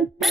Bye.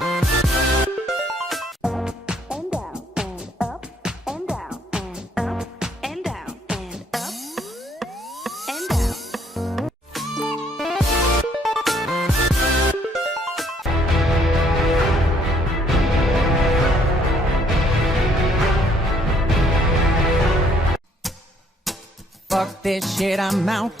this shit, I'm out.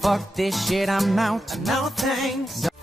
Fuck this shit, I'm out. No thanks.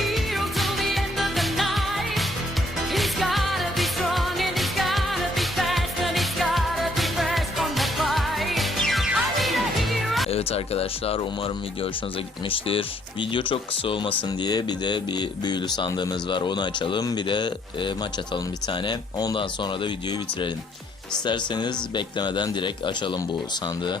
Arkadaşlar umarım video hoşunuza gitmiştir. Video çok kısa olmasın diye bir de bir büyülü sandığımız var onu açalım. Bir de e, maç atalım bir tane. Ondan sonra da videoyu bitirelim. İsterseniz beklemeden direkt açalım bu sandığı.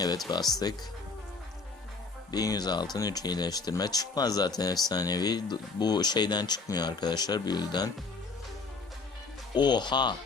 Evet bastık. 1100 altın 3 iyileştirme çıkmaz zaten efsanevi. Bu şeyden çıkmıyor arkadaşlar büyülden. Oha!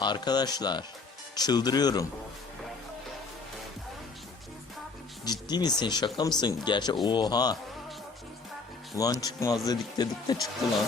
Arkadaşlar çıldırıyorum. Ciddi misin? Şaka mısın? Gerçi oha. Ulan çıkmaz dedik dedik de çıktı lan.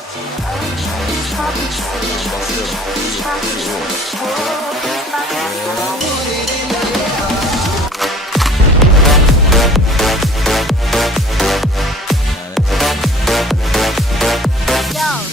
Yani.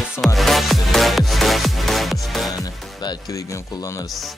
Olsun arkadaşlar. yani. Belki bir gün kullanırız.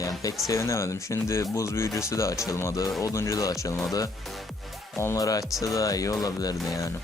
Yani pek sevinemedim. Şimdi buz büyücüsü de açılmadı. Oduncu da açılmadı. Onları açsa da iyi olabilirdi yani.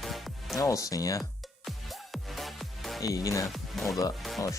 Ne olsun ya. İyi yine o da hoş.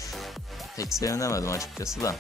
Pek sevinemedim açıkçası da.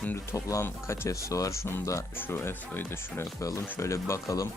Şimdi toplam kaç EFSO var? Şunu da şu EFSO'yu da şuraya koyalım. Şöyle bir bakalım.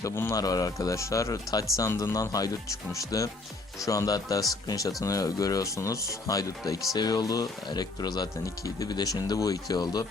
İşte bunlar var arkadaşlar. Taç sandığından haydut çıkmıştı. Şu anda hatta screenshot'ını görüyorsunuz. Haydut da 2 seviye oldu. Elektro zaten 2 idi. Bir de şimdi bu 2 oldu.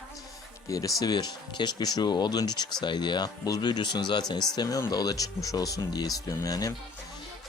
Gerisi bir. Keşke şu oduncu çıksaydı ya. Buz büyücüsünü zaten istemiyorum da o da çıkmış olsun diye istiyorum yani.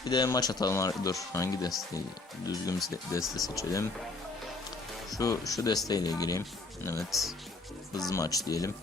Bir de maç atalım. Dur hangi desteği? Düzgün bir deste seçelim. Şu şu desteğiyle gireyim. Evet. Hızlı maç diyelim.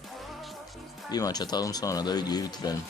Bir maç atalım sonra da videoyu bitirelim.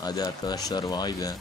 Hadi arkadaşlar vay be.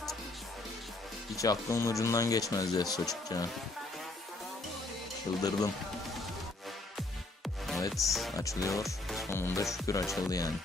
Hiç aklımın ucundan geçmez Defso çıkacağını. Çıldırdım. Evet açılıyor. Sonunda şükür açıldı yani.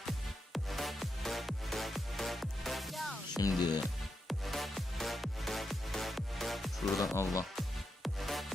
Şimdi şuradan Allah.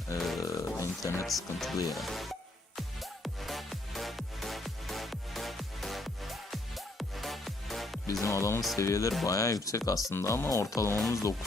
Ee, internet sıkıntılı ya. Bizim adamın seviyeleri bayağı yüksek aslında ama ortalamamız 9.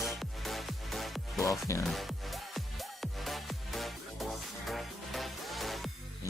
Tuhaf yani.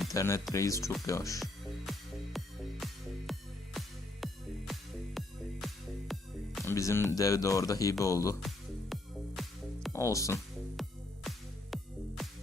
İnternet reis çok yavaş. Bizim dev de orada hibe oldu. Olsun.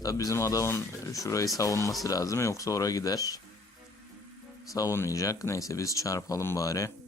Tabi bizim adamın şurayı savunması lazım yoksa oraya gider. Savunmayacak. Neyse biz çarpalım bari.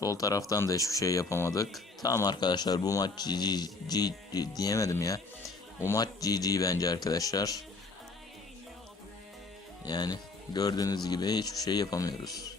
Sol taraftan da hiçbir şey yapamadık. Tamam arkadaşlar bu maç GG, diyemedim ya. Bu maç GG bence arkadaşlar. Yani gördüğünüz gibi hiçbir şey yapamıyoruz.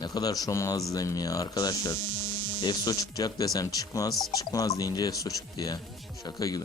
Ne kadar şomazlıyım ya arkadaşlar. Efso çıkacak desem çıkmaz. Çıkmaz deyince Efso çıktı ya. Şaka gibi.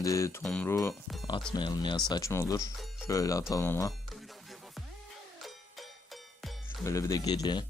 Şimdi Tomru atmayalım ya saçma olur. Şöyle atalım ama. Şöyle bir de gece.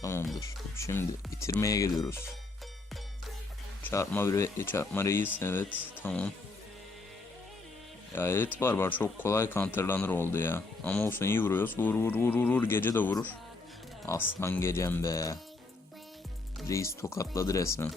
Tamamdır. Şimdi bitirmeye geliyoruz. Çarpma bir çarpma reis evet tamam. Ya evet barbar çok kolay counterlanır oldu ya. Ama olsun iyi vuruyoruz. Vur vur vur vur vur gece de vurur. Aslan gecem be. Reis tokatladı resmen.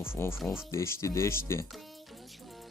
Of of of değişti değişti.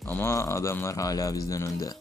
Ama adamlar hala bizden önde.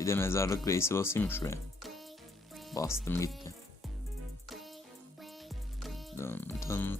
Bir de mezarlık reisi basayım şuraya. Bastım gitti. Dın dın.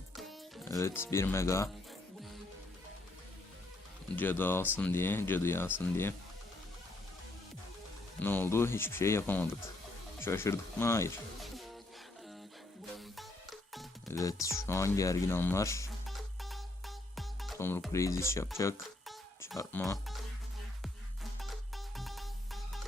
Evet bir mega. Cadı alsın diye, cadı alsın diye. Ne oldu? Hiçbir şey yapamadık. Şaşırdık mı? Hayır. Evet şu an gergin anlar. Tomruk Reis iş yapacak. Çarpma.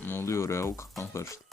Ne oluyor ya o kafam karıştı.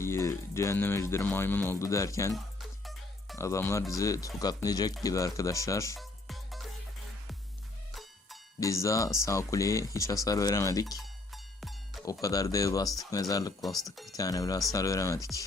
İyi cehennem ejderi maymun oldu derken adamlar bizi tokatlayacak gibi arkadaşlar. Biz daha sağ kuleye hiç hasar veremedik. O kadar dev bastık, mezarlık bastık. Bir tane bile hasar veremedik.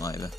Vay be.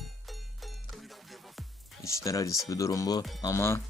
İçler acısı bir durum bu ama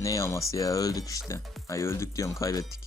ne yaması ya öldük işte. Ay öldük diyorum kaybettik.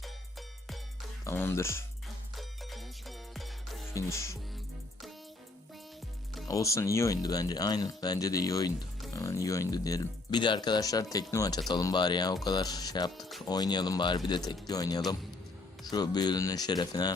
Tamamdır. Finish. Olsun iyi oyundu bence. Aynen bence de iyi oyundu. Hemen iyi oyundu diyelim. Bir de arkadaşlar tekli maç atalım bari ya. O kadar şey yaptık. Oynayalım bari bir de tekli oynayalım. Şu büyülünün şerefine.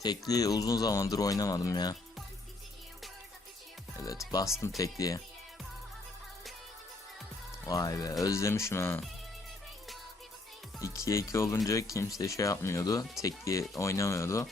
Tekli uzun zamandır oynamadım ya. Evet bastım tekliye. Vay be özlemişim ha. 2'ye 2 olunca kimse şey yapmıyordu. Tekli oynamıyordu.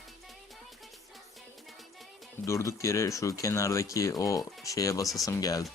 Durduk yere şu kenardaki o şeye basasım geldi.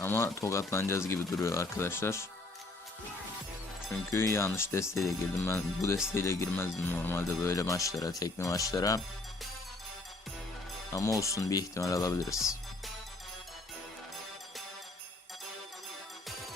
Ama tokatlanacağız gibi duruyor arkadaşlar. Çünkü yanlış desteğiyle girdim. Ben bu desteğiyle girmezdim normalde böyle maçlara, tekli maçlara. Ama olsun bir ihtimal alabiliriz.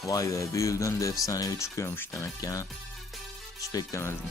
Vay be büyülden de efsanevi çıkıyormuş demek ya. Hiç beklemezdim.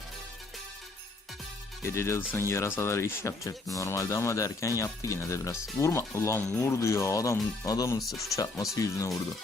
Cadısının yarasaları iş yapacaktı normalde ama derken yaptı yine de biraz. Vurma. Ulan vurdu ya adam adamın sırf çarpması yüzüne vurdu.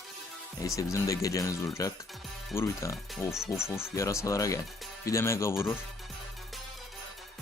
Neyse bizim de gecemiz vuracak. Vur bir tane. Of of of yarasalara gel. Bir de mega vurur.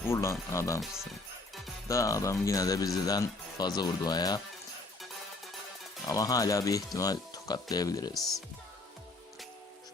Vur lan adamsın. Da adam yine de bizden fazla vurdu ayağa. Ama hala bir ihtimal tokatlayabiliriz.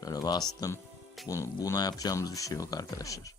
Şöyle bastım. Bunu, buna yapacağımız bir şey yok arkadaşlar.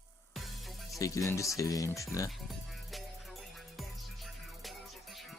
8. seviyeymiş bir de.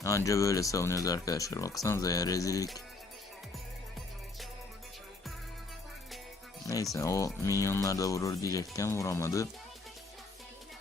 Anca böyle savunuyoruz arkadaşlar. Baksanıza ya rezillik. Neyse o minyonlar da vurur diyecekken vuramadı.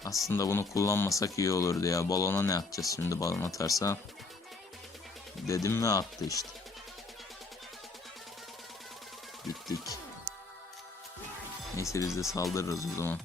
Aslında bunu kullanmasak iyi olurdu ya. Balona ne atacağız şimdi balon atarsa? Dedim mi attı işte. Gittik. Neyse biz de saldırırız o zaman.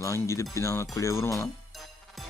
Lan gidip bir daha kuleye vurma lan.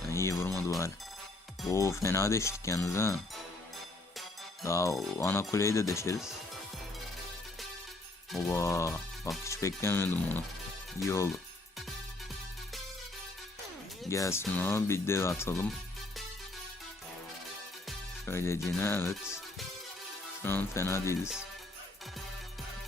Yani iyi vurmadı bari. Oo fena deştik yalnız ha. Daha ana kuleyi de deşeriz. Oba bak hiç beklemiyordum onu. İyi oldu. Gelsin o bir dev atalım. Şöylecine evet. Şu an fena değiliz.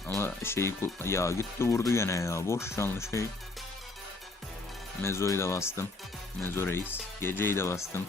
Ama şeyi ya gitti vurdu gene ya boş canlı şey. Mezo'yu da bastım. Mezo Reis. Geceyi de bastım.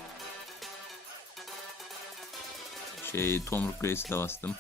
Şey Tomruk Reis'i de bastım.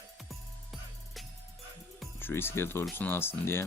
Şu iskelet ordusunu alsın diye.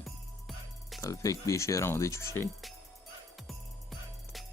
Tabi pek bir işe yaramadı hiçbir şey.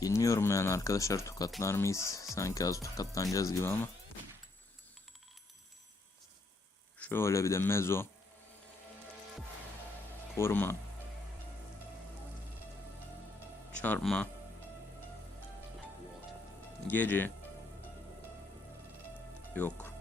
Bilmiyorum yani arkadaşlar tokatlar mıyız? Sanki az tokatlanacağız gibi ama. Şöyle bir de mezo. Koruma. Çarpma. Gece. Yok.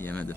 Yemedim.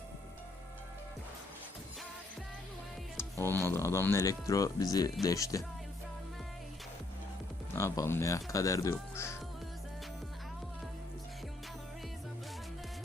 Olmadı. Adamın elektro bizi deşti. Ne yapalım ya? Kaderde yokmuş.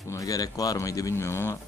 Buna gerek var mıydı bilmiyorum ama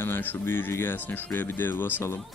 Hemen şu büyücü gelsin şuraya bir dev basalım.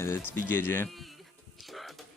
Evet bir gece.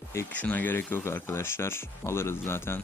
Action'a gerek yok arkadaşlar. Alırız zaten.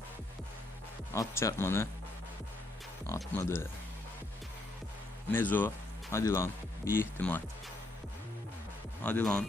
At çarpmanı. Atmadı. Mezo. Hadi lan. Bir ihtimal. Hadi lan.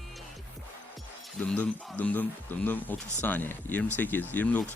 Dım dım dım dım dım dım 30 saniye. 28, 29.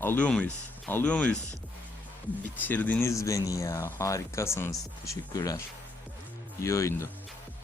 Alıyor muyuz? Alıyor muyuz? Bitirdiniz beni ya. Harikasınız. Teşekkürler. İyi oyundu.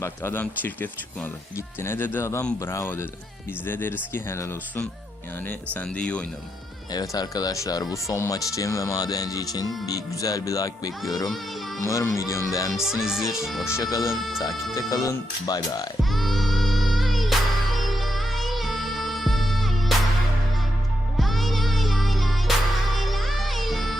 Bak adam çirkef çıkmadı. Gitti ne dedi adam bravo dedi. Biz de deriz ki helal olsun. Yani sen de iyi oynadın. Evet arkadaşlar bu son maç için ve madenci için bir güzel bir like bekliyorum. Umarım videomu beğenmişsinizdir. Hoşçakalın, takipte kalın. Bay bay.